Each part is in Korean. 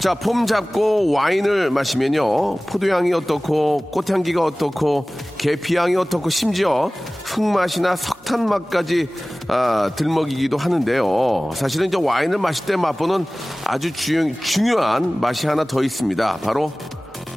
자, 폼 잡고 와인을 마시면요. 포도향이 어떻고, 꽃향기가 어떻고, 계피향이 어떻고, 심지어 흙맛이나 석탄 맛까지 아, 들먹이기도 하는데요. 사실은 이제 와인을 마실 때 맛보는 아주 주, 중요한 맛이 하나 더 있습니다. 바로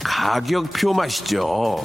가격표 맛이죠.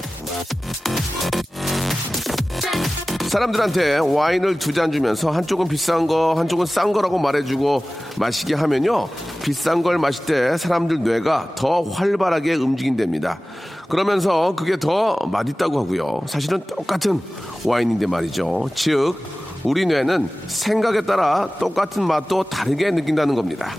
사람들한테 와인을 두 잔 주면서 한쪽은 비싼 거, 한쪽은 싼 거라고 말해주고 마시게 하면요. 비싼 걸 마실 때 사람들 뇌가 더 활발하게 움직인답니다. 그러면서 그게 더 맛있다고 하고요. 사실은 똑같은 와인인데 말이죠. 즉, 우리 뇌는 생각에 따라 똑같은 맛도 다르게 느낀다는 겁니다.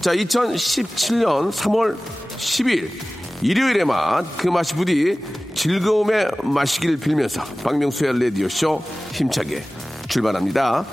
자, 2017년 3월 10일 일요일의 맛, 그 맛이 부디 즐거움의 맛이길 빌면서 박명수의 라디오쇼 힘차게 출발합니다.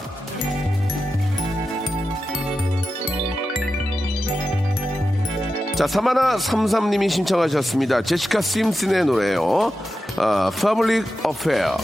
자, 사마나 삼삼님이 신청하셨습니다. 제시카 심슨의 노래요. 아, Public Affair.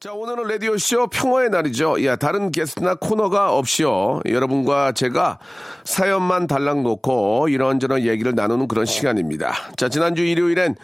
자, 오늘은 라디오쇼 평화의 날이죠. 야, 다른 게스트나 코너가 없이요. 여러분과 제가 사연만 달랑 놓고 이런저런 얘기를 나누는 그런 시간입니다. 자, 지난주 일요일엔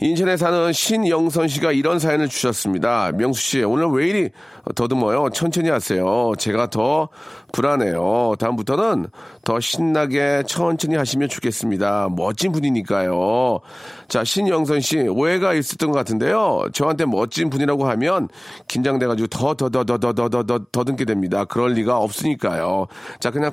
인천에 사는 신영선 씨가 이런 사연을 주셨습니다. 명수 씨, 오늘 왜 이리 더듬어요? 천천히 하세요. 제가 더 불안해요. 다음부터는 더 신나게 천천히 하시면 좋겠습니다. 멋진 분이니까요. 자, 신영선 씨, 오해가 있었던 것 같은데요. 저한테 멋진 분이라고 하면 긴장돼가지고 더, 더, 더, 더, 더, 더, 더, 더, 더듬게 됩니다. 그럴 리가 없으니까요. 자, 그냥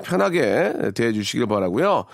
편하게 대해주시길 바라고요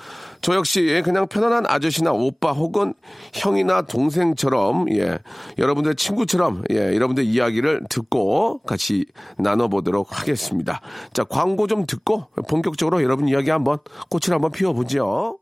저 역시 그냥 편안한 아저씨나 오빠 혹은 형이나 동생처럼, 예, 여러분들 친구처럼, 예, 여러분들 이야기를 듣고 같이 나눠보도록 하겠습니다. 자, 광고 좀 듣고 본격적으로 여러분 이야기 한번 꽃을 한번 피워보죠.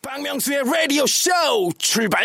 박명수의 라디오 쇼 출발!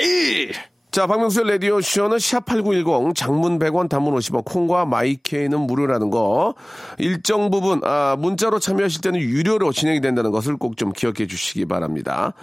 자, 박명수의 라디오 쇼는 샵8910 장문 100원 단문 50원 콩과 마이케이는 무료라는 거 일정 부분 아, 문자로 참여하실 때는 유료로 진행이 된다는 것을 꼭 좀 기억해 주시기 바랍니다.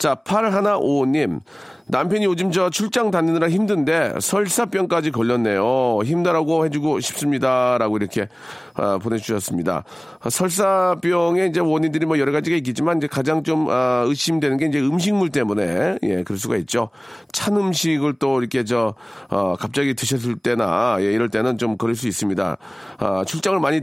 자, 8155님. 남편이 요즘 저 출장 다니느라 힘든데 설사병까지 걸렸네요. 힘내라고 해주고 싶습니다. 라고 이렇게 아, 보내주셨습니다. 아, 설사병의 이제 원인들이 뭐 여러 가지가 있겠지만 이제 가장 좀 아, 의심되는 게 이제 음식물 때문에 예, 그럴 수가 있죠. 찬 음식을 또 이렇게 저 어, 갑자기 드셨을 때나 예, 이럴 때는 좀 그럴 수 있습니다. 아, 출장을 많이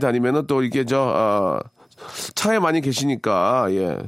다니면은 또 이렇게 저 아, 차에 많이 계시니까 예,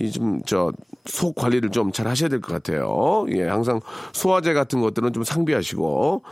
이 좀 저 속 관리를 좀 잘 하셔야 될 것 같아요. 예, 항상 소화제 같은 것들은 좀 상비하시고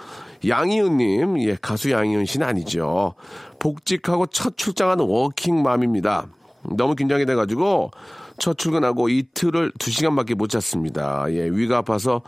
양희은님, 예, 가수 양희은 씨는 아니죠. 복직하고 첫 출장하는 워킹맘입니다. 너무 긴장이 돼가지고 첫 출근하고 이틀을 두 시간밖에 못 잤습니다. 예, 위가 아파서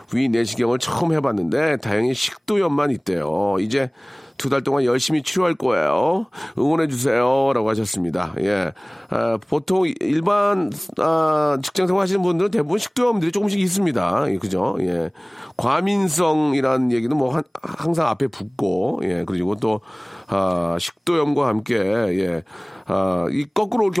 위 내시경을 처음 해봤는데 다행히 식도염만 있대요. 이제 두 달 동안 열심히 치료할 거예요. 응원해 주세요라고 하셨습니다. 예, 아, 보통 일반 아, 직장 생활 하시는 분들은 대부분 식도염들이 조금씩 있습니다. 예, 그죠? 예, 과민성이라는 얘기는 뭐 한- 항상 앞에 붙고 예, 그리고 또 아, 식도염과 함께 예, 아, 이 거꾸로 이렇게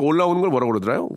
올라오는 걸 뭐라고 그러더라요?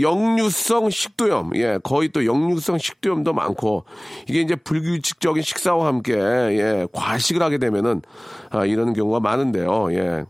역류성 식도염, 예, 거의 또 역류성 식도염도 많고, 이게 이제 불규칙적인 식사와 함께, 예, 과식을 하게 되면은, 아, 이러는 경우가 많은데요, 예.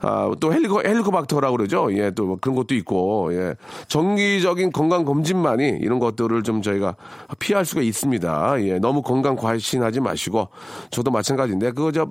아, 또 헬리코, 헬리코박터라고 그러죠. 예, 또뭐 그런 것도 있고, 예. 정기적인 건강검진만이 이런 것들을 좀 저희가 피할 수가 있습니다. 예, 너무 건강 과신하지 마시고, 저도 마찬가지인데, 그거 저,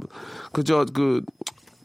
그 저, 그,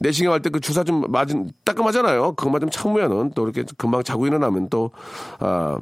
내시경 할 때 그 주사 좀 맞은 따끔하잖아요. 그것만 좀 참으면은 또 이렇게 금방 자고 일어나면 또 아.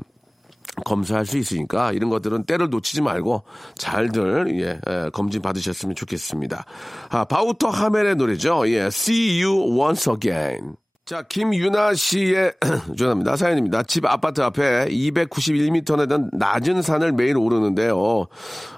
검사할 수 있으니까 이런 것들은 때를 놓치지 말고 잘들 예, 예, 검진 받으셨으면 좋겠습니다. 아, 바우터 하멜의 노래죠. 예, See You Once Again. 자, 김유나 씨의 죄송합니다. 사연입니다. 집 아파트 앞에 291m나 되는 낮은 산을 매일 오르는데요.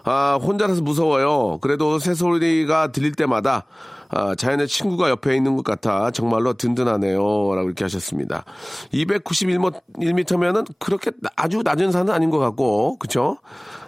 아, 혼자라서 무서워요. 그래도 새소리가 들릴 때마다 아, 자연의 친구가 옆에 있는 것 같아 정말로 든든하네요. 라고 이렇게 하셨습니다. 291m면은 그렇게 아주 낮은 산은 아닌 것 같고, 그쵸?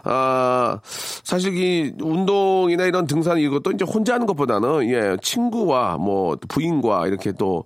아, 사실 이 운동이나 이런 등산 이것도 이제 혼자 하는 것보다는 예, 친구와 뭐 부인과 이렇게 또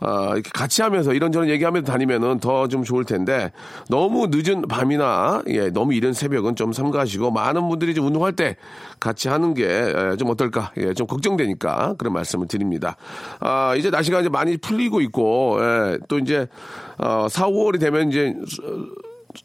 아, 이렇게 같이 하면서 이런저런 얘기하면서 다니면은 더 좀 좋을 텐데 너무 늦은 밤이나 예, 너무 이른 새벽은 좀 삼가하시고 많은 분들이 이제 운동할 때 같이 하는 게 좀 어떨까? 예, 좀 걱정되니까 그런 말씀을 드립니다. 아, 이제 날씨가 이제 많이 풀리고 있고 예, 또 이제 어, 4, 5월이 되면 이제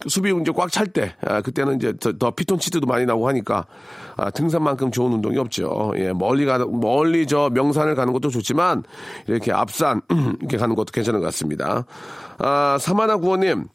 수비 이제 꽉 찰 때, 아, 그때는 이제 더, 더 피톤치드도 많이 나오고 하니까, 아, 등산만큼 좋은 운동이 없죠. 예, 멀리 가, 멀리 저 명산을 가는 것도 좋지만, 이렇게 앞산, 이렇게 가는 것도 괜찮은 것 같습니다. 아, 사마나 구호님,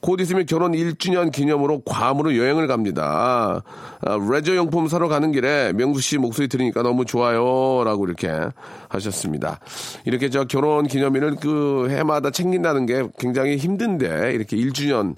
곧 있으면 결혼 1주년 기념으로 괌으로 여행을 갑니다. 아, 레저 용품 사러 가는 길에 명수 씨 목소리 들으니까 너무 좋아요. 라고 이렇게 하셨습니다. 이렇게 저 결혼 기념일을 그 해마다 챙긴다는 게 굉장히 힘든데 이렇게 1주년,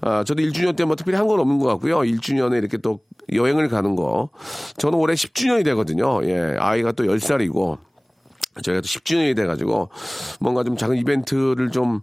아, 저도 1주년 때 뭐 특별히 한 건 없는 것 같고요. 1주년에 이렇게 또 여행을 가는 거. 저는 올해 10주년이 되거든요. 예, 아이가 또 10살이고. 저희가 또 10주년이 돼가지고 뭔가 좀 작은 이벤트를 좀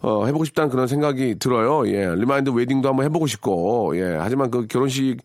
어, 해보고 싶다는 그런 생각이 들어요. 예, remind wedding도 한번 해보고 싶고, 예, 하지만 그 결혼식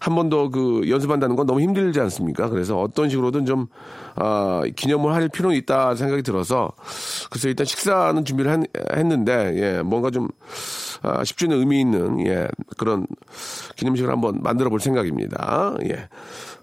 한 번 더 그 연습한다는 건 너무 힘들지 않습니까? 그래서 어떤 식으로든 좀 아, 기념을 할 필요는 있다 생각이 들어서 그래서 일단 식사는 준비를 한- 했는데 예, 뭔가 좀 아, 10주년 의미 있는 예, 그런 기념식을 한번 만들어 볼 생각입니다. 예.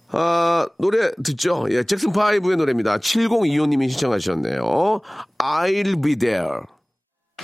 아, 노래 듣죠? 예, 잭슨 5의 노래입니다. 7025님이 신청하셨네요. I'll be there.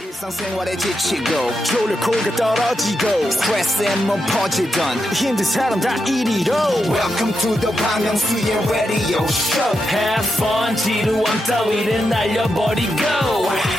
일상생활에 지치고, 졸려 코가 떨어지고, 스트레스에 몸 퍼지던, 힘든 사람 다 이리로. welcome to the Bang Myung-soo's radio show. Have fun 지루함 따위를 날려버리고.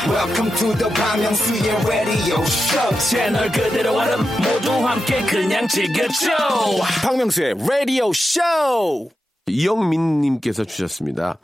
Welcome to the Bang Myung-soo's radio show. 채널 그대로 얼음 모두 함께 그냥 즐겨줘. 박명수의 라디오 쇼 이영민님께서 주셨습니다.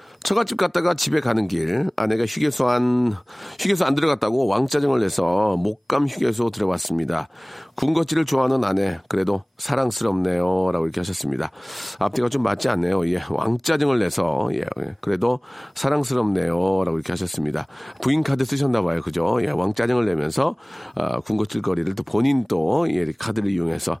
처갓집 갔다가 집에 가는 길 아내가 휴게소 안 휴게소 안 들어갔다고 왕짜증을 내서 목감 휴게소 들어왔습니다. 군것질을 좋아하는 아내 그래도 사랑스럽네요라고 이렇게 하셨습니다. 앞뒤가 좀 맞지 않네요. 예, 왕짜증을 내서 예, 예, 그래도 사랑스럽네요라고 이렇게 하셨습니다. 부인 카드 쓰셨나 봐요, 그죠? 예, 왕짜증을 내면서 아, 군것질 거리를 또 본인 또 예, 카드를 이용해서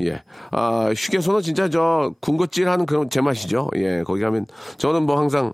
예, 아, 휴게소는 진짜 저 군것질하는 그런 제 맛이죠. 예, 거기 가면 저는 뭐 항상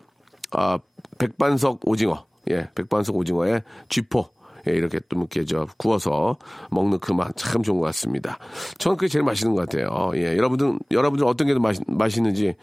아, 백반석 오징어, 예, 백반석 오징어에 쥐포, 예, 이렇게 또 이렇게 저 구워서 먹는 그 맛 참 좋은 것 같습니다. 저는 그게 제일 맛있는 것 같아요. 예, 여러분들 여러분들 어떤 게 더 맛있는지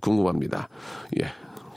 궁금합니다. 예.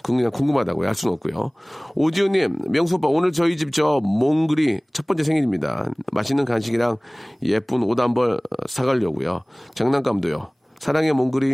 그냥 궁금하다고요. 할 수는 없고요. 오지우님, 명수 오빠, 오늘 저희 집 저 몽글이 첫 번째 생일입니다. 맛있는 간식이랑 예쁜 옷 한 벌 사가려고요. 장난감도요. 사랑의 몽글이,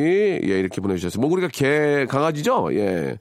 예, 이렇게 보내주셨어요. 몽글이가 개, 강아지죠? 예.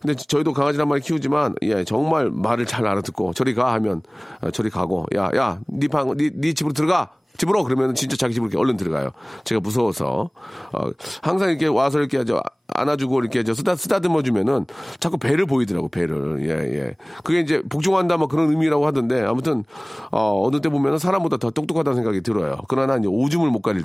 근데 저희도 한 마리 키우지만, 예, 정말 말을 잘 알아듣고, 저리 가 하면, 어, 저리 가고, 야, 야, 니 방, 니, 니 집으로 들어가! 집으로 그러면 진짜 자기 집으로 이렇게 얼른 들어가요. 제가 무서워서 어, 항상 이렇게 와서 이렇게 저 안아주고 이렇게 저 쓰다 쓰다듬어 주면은 자꾸 배를 보이더라고 배를 예 예. 그게 이제 복종한다 뭐 그런 의미라고 하던데 아무튼 어, 어느 때 보면은 사람보다 더 똑똑하다는 생각이 들어요. 그러나 이제 오줌을 못 가릴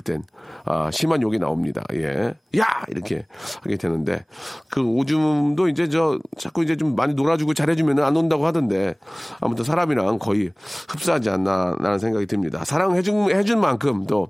땐 아, 심한 욕이 나옵니다. 예. 야 이렇게 하게 되는데 그 오줌도 이제 저 자꾸 이제 좀 많이 놀아주고 잘해주면은 안 온다고 하던데 아무튼 사람이랑 거의 흡사하지 않나 라는 생각이 듭니다. 사랑해준 해준 만큼 또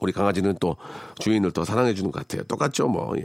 우리 강아지는 또 주인을 또 사랑해주는 것 같아요. 똑같죠, 뭐, 예.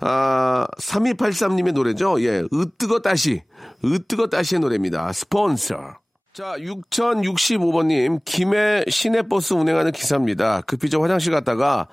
아, 3283님의 노래죠. 예, 으뜨거 따시. 으뜨거 따시의 노래입니다. 스폰서. 자, 6065번님, 김해 시내버스 운행하는 기사입니다. 급히 저 화장실 갔다가,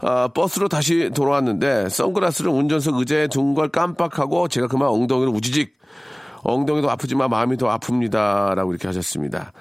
아, 버스로 다시 돌아왔는데, 선글라스를 운전석 의자에 둔 걸 깜빡하고, 제가 그만 엉덩이를 우지직 엉덩이도 아프지만 마음이 더 아픕니다 라고 이렇게 하셨습니다.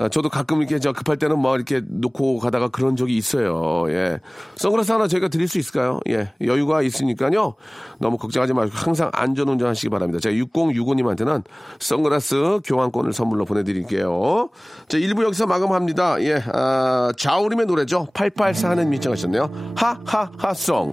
아, 저도 가끔 이렇게 저 급할 때는 뭐 이렇게 놓고 가다가 그런 적이 있어요. 예. 선글라스 하나 저희가 드릴 수 있을까요? 예. 여유가 있으니까요. 너무 걱정하지 말고 항상 안전 운전하시기 바랍니다. 제가 6065님한테는 선글라스 교환권을 선물로 보내드릴게요. 자, 1부 여기서 마감합니다. 예. 아, 자우림의 노래죠. 884는 미청하셨네요. 하하하송.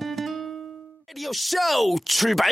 라디오 쇼 출발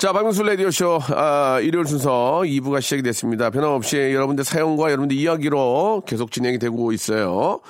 자, 박명수 라디오쇼, 아, 일요일 순서 2부가 시작이 됐습니다. 변함없이 여러분들 사연과 여러분들 이야기로 계속 진행이 되고 있어요.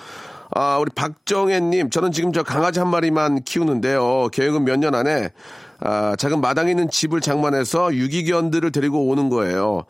아, 우리 박정혜님, 저는 지금 저 강아지 한 마리만 키우는데요. 계획은 몇 년 안에, 아, 작은 마당에 있는 집을 장만해서 유기견들을 데리고 오는 거예요.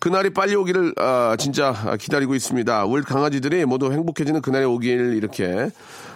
그날이 빨리 오기를, 아, 진짜 기다리고 있습니다. 우리 강아지들이 모두 행복해지는 그날이 오길 이렇게,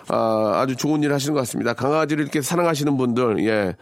아, 아주 좋은 일 하시는 것 같습니다. 강아지를 이렇게 사랑하시는 분들, 예.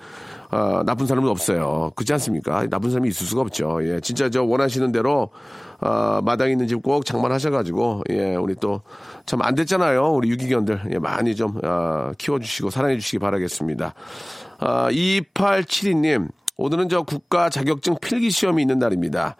아, 나쁜 사람은 없어요. 그렇지 않습니까? 나쁜 사람이 있을 수가 없죠. 예, 진짜 저 원하시는 대로 아, 마당에 있는 집 꼭 장만하셔가지고 예, 우리 또 참 안 됐잖아요. 우리 유기견들 예, 많이 좀 아, 키워주시고 사랑해주시기 바라겠습니다. 아, 2872님 오늘은 저 국가 자격증 필기 시험이 있는 날입니다.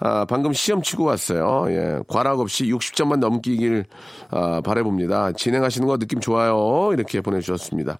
아, 방금 시험 치고 왔어요. 예, 과락 없이 60점만 넘기길 아, 바라봅니다. 진행하시는 거 느낌 좋아요. 이렇게 보내주셨습니다.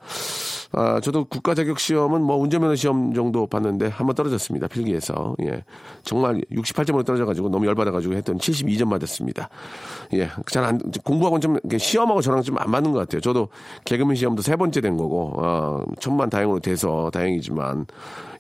아, 저도 국가 자격 시험은 뭐 운전면허 시험 정도 봤는데 한번 떨어졌습니다. 필기에서. 예, 정말 68점으로 떨어져가지고 너무 열받아가지고 했더니 72점 맞았습니다. 예, 잘 안, 공부하고는 좀 시험하고 저랑 좀 안 맞는 것 같아요. 저도 개그맨 시험도 세 번째 된 거고, 어, 천만 다행으로 돼서 다행이지만,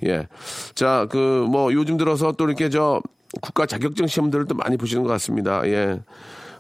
예. 자, 그, 뭐 요즘 들어서 또 이렇게 저 국가 자격증 시험들을 또 많이 보시는 것 같습니다. 예.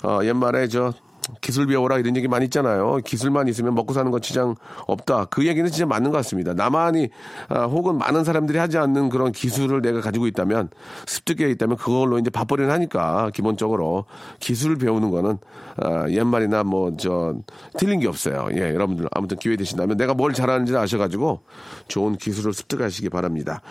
어, 옛말에 저 기술 배워라 이런 얘기 많이 있잖아요. 기술만 있으면 먹고 사는 건 지장 없다. 그 얘기는 진짜 맞는 것 같습니다. 나만이 아, 혹은 많은 사람들이 하지 않는 그런 기술을 내가 가지고 있다면 습득해 있다면 그걸로 이제 밥벌이를 하니까 기본적으로 기술을 배우는 거는 아, 옛말이나 뭐 저 틀린 게 없어요. 예, 여러분들 아무튼 기회 되신다면 내가 뭘 잘하는지 아셔가지고 좋은 기술을 습득하시기 바랍니다.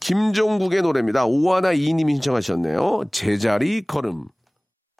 김종국의 노래입니다. 오하나 이님이 신청하셨네요. 제자리 걸음.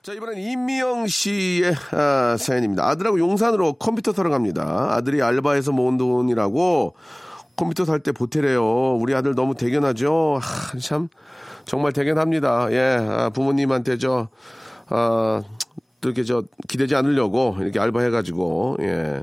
자, 이번엔 임미영 씨의 아, 사연입니다. 아들하고 용산으로 컴퓨터 사러 갑니다. 아들이 알바해서 모은 돈이라고 컴퓨터 살 때 보태래요. 우리 아들 너무 대견하죠? 하, 참, 정말 대견합니다. 예, 아, 부모님한테 저, 아, 또 이렇게 저, 기대지 않으려고 이렇게 알바해가지고, 예.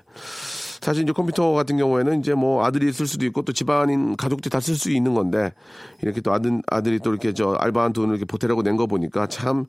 사실 이제 컴퓨터 같은 경우에는 이제 뭐 아들이 쓸 수도 있고 또 집안인 가족들이 다 쓸 수 있는 건데 이렇게 또 아들 아들이 또 이렇게 저 알바한 돈을 이렇게 보태라고 낸 거 보니까 참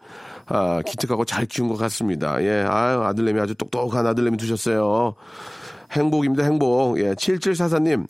아, 기특하고 잘 키운 것 같습니다. 예, 아유 아들내미 아주 똑똑한 아들내미 두셨어요. 행복입니다, 행복. 예, 7744님.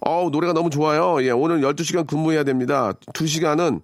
어우, 노래가 너무 좋아요. 예, 오늘 12시간 근무해야 됩니다. 2시간은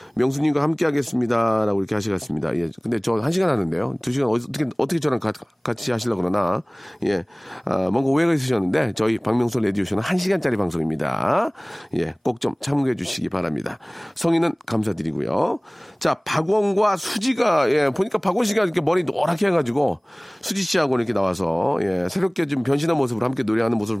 명수님과 함께 하겠습니다. 라고 이렇게 하시겠습니다. 예, 근데 저 1시간 하는데요. 2시간 어떻게, 어떻게 저랑 가- 같이 하시려고 그러나. 예, 아, 뭔가 오해가 있으셨는데 저희 박명수 라디오쇼는 1시간짜리 방송입니다. 예, 꼭 좀 참고해 주시기 바랍니다. 성인은 감사드리고요. 자, 박원과 수지가, 예, 보니까 박원 씨가 이렇게 머리 노랗게 해 가지고 수지 씨하고 이렇게 나와서, 예, 새롭게 좀 변신한 모습으로 함께 노래하는 모습을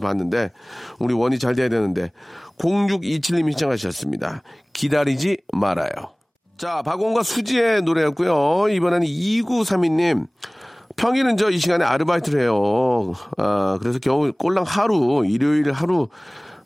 봤는데, 우리 원이 잘 돼야 되는데, 0627님이 신청하셨습니다. 기다리지 말아요. 자, 박원과 수지의 노래였고요. 이번에는 2932님. 평일은 저 이 시간에 아르바이트를 해요. 아, 그래서 겨우 꼴랑 하루, 일요일 하루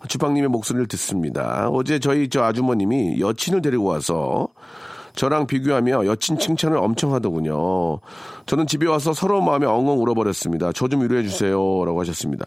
주방님의 목소리를 듣습니다. 어제 저희 저 아주머님이 여친을 데리고 와서 저랑 비교하며 여친 칭찬을 엄청 하더군요. 저는 집에 와서 서러운 마음에 엉엉 울어버렸습니다. 저 좀 위로해 주세요. 라고 하셨습니다.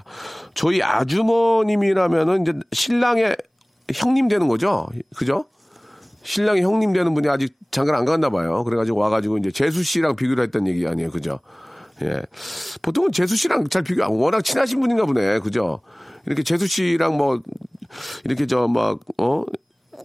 저희 아주머님이라면은 이제 신랑의 형님 되는 거죠? 그죠? 신랑이 형님 되는 분이 아직 장가를 안 갔나 봐요. 그래가지고 와가지고 이제 재수 씨랑 비교를 했던 얘기 아니에요. 그죠? 예. 보통은 재수 씨랑 잘 비교, 안- 워낙 친하신 분인가 보네. 그죠? 이렇게 재수 씨랑 뭐, 이렇게 저 막, 어?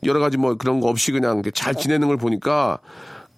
여러 가지 뭐 그런 거 없이 그냥 잘 지내는 걸 보니까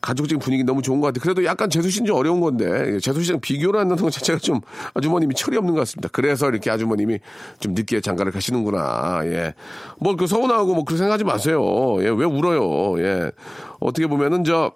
가족적인 분위기 너무 좋은 것 같아요. 그래도 약간 재수 씨는 좀 어려운 건데, 예, 재수 씨랑 비교를 하는 것 자체가 좀 아주머님이 철이 없는 것 같습니다. 그래서 이렇게 아주머님이 좀 늦게 장가를 가시는구나. 예. 뭐 그 서운하고 뭐 그렇게 생각하지 마세요. 예, 왜 울어요. 예. 어떻게 보면은 저,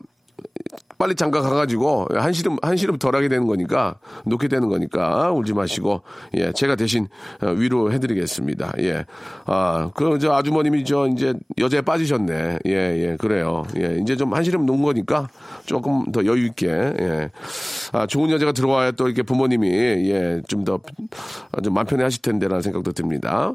빨리 장가 가가지고 한 시름 한 시름 덜하게 되는 거니까 놓게 되는 거니까 울지 마시고 예 제가 대신 어, 위로해드리겠습니다. 예 아그 저 아주머님이 저 이제 여자에 빠지셨네. 예예 그래요. 예 이제 좀 한 시름 놓은 거니까 조금 더 여유 있게 예아 좋은 여자가 들어와야 또 이렇게 부모님이 예 좀 더좀 마음 편해 하실 텐데라는 생각도 듭니다.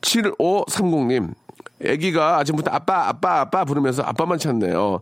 7530님 아기가 아침부터 아빠, 아빠, 아빠 부르면서 아빠만 찾네요.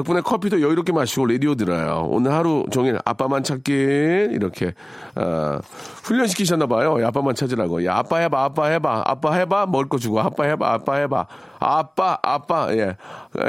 덕분에 커피도 여유롭게 마시고 라디오 들어요. 오늘 하루 종일 아빠만 찾기 이렇게 어, 훈련시키셨나 봐요. 야, 아빠만 찾으라고. 야 아빠 해봐, 아빠 해봐, 아빠 해봐 먹을 거 주고 아빠 해봐, 아빠 해봐, 아빠, 아빠 예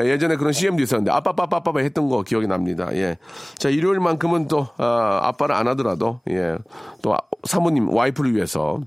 예전에 그런 CM도 있었는데 아빠, 아빠, 아빠, 했던 거 기억이 납니다. 예. 자 일요일만큼은 또 어, 아빠를 안 하더라도 예 또 사모님 와이프를 위해서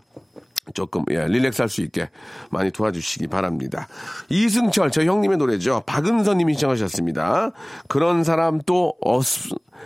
조금 예, 릴렉스 할 수 있게 많이 도와주시기 바랍니다. 이승철 저 형님의 노래죠. 박은선 님이 시청하셨습니다. 그런 사람 또 없,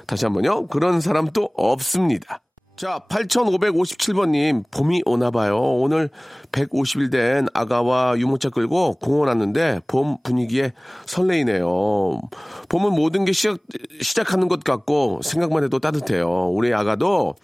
다시 한번요. 그런 사람 또 없습니다. 자, 8557번님, 봄이 오나봐요. 오늘 150일 된 아가와 유모차 끌고 공원 왔는데, 봄 분위기에 설레이네요. 봄은 모든 게 시작, 시작하는 것 같고, 생각만 해도 따뜻해요. 우리 아가도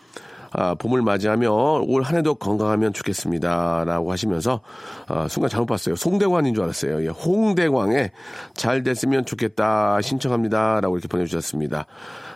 아, 봄을 맞이하며 올 한 해도 건강하면 좋겠습니다. 라고 하시면서, 아, 순간 잘못 봤어요. 송대관인 줄 알았어요. 예, 홍대광에 잘 됐으면 좋겠다. 신청합니다. 라고 이렇게 보내주셨습니다.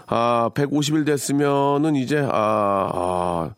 아, 150일 됐으면은 이제, 아, 아,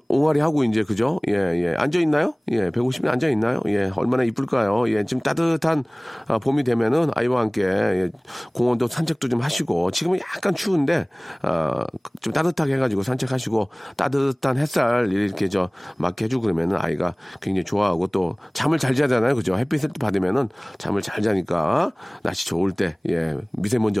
옹알이 하고 이제 그죠? 예, 예. 앉아 있나요? 예, 150일 앉아 있나요? 예, 얼마나 이쁠까요? 예, 지금 따뜻한 아, 봄이 되면은 아이와 함께 예, 공원도 산책도 좀 하시고 지금은 약간 추운데 아, 좀 따뜻하게 해가지고 산책하시고 따뜻한 햇살 이렇게 저 맞게 해주고 그러면은 아이가 굉장히 좋아하고 또 잠을 잘 자잖아요, 그죠? 햇빛을 또 받으면은 잠을 잘 자니까 날씨 좋을 때, 예, 미세먼지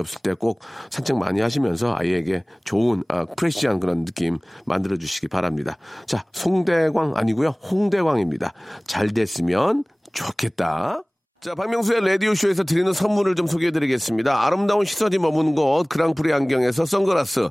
없을 때 꼭 산책 많이 하시면서 아이에게 좋은 아, 프레시한 그런 느낌 만들어 주시기 바랍니다. 자, 송대광 아니고요. 홍대광입니다. 잘 됐으면 좋겠다. 자, 박명수의 라디오쇼에서 드리는 선물을 좀 소개해 드리겠습니다. 아름다운 시선이 머무는 곳, 그랑프리 안경에서 선글라스,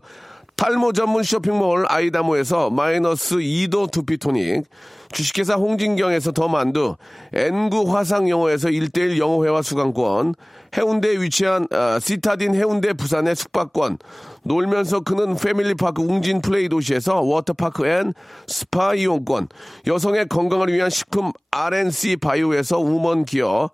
탈모 전문 쇼핑몰 아이다모에서 마이너스 2도 두피토닉, 주식회사 홍진경에서 더 만두, N구 화상영어에서 1대1 영어회화 수강권, 해운대에 위치한 아, 시타딘 해운대 부산의 숙박권, 놀면서 크는 패밀리파크 웅진 플레이 도시에서 워터파크 and 스파 이용권, 여성의 건강을 위한 식품 RNC 바이오에서 우먼 기어,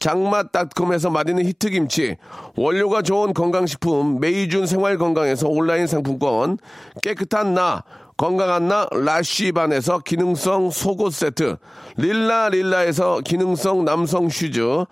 장맛닷컴에서 맛있는 히트김치, 원료가 좋은 건강식품 메이준 생활건강에서 온라인 상품권, 깨끗한 나, 건강한 나 라쉬반에서 기능성 속옷 세트, 릴라 릴라에서 기능성 남성 슈즈,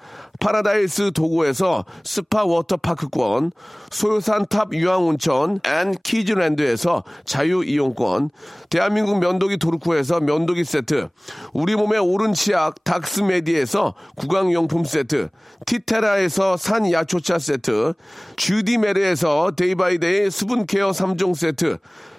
파라다이스 도구에서 스파 워터파크권, 소요산 탑 유황온천 and 키즈랜드에서 자유이용권, 대한민국 면도기 도르쿠에서 면도기 세트, 우리 몸의 오른 치약 닥스메디에서 구강용품 세트, 티테라에서 산야초차 세트, 주디메르에서 데이바이데이 수분케어 3종 세트,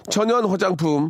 천연 화장품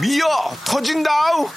미어 터진다우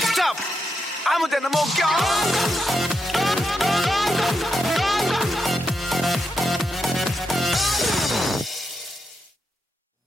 스탑 아무 데나 못 껴.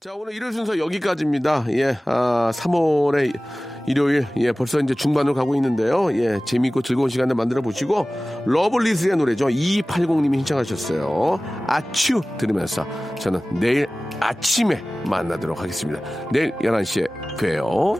자, 오늘 일요일 순서 여기까지입니다. 예, 아, 3월의 일요일, 예, 벌써 이제 중반으로 가고 있는데요. 예, 재미있고 즐거운 시간을 만들어 보시고, 러블리즈의 노래죠. 2280님이 신청하셨어요. 아츄! 들으면서 저는 내일 아침에 만나도록 하겠습니다. 내일 11시에 봬요.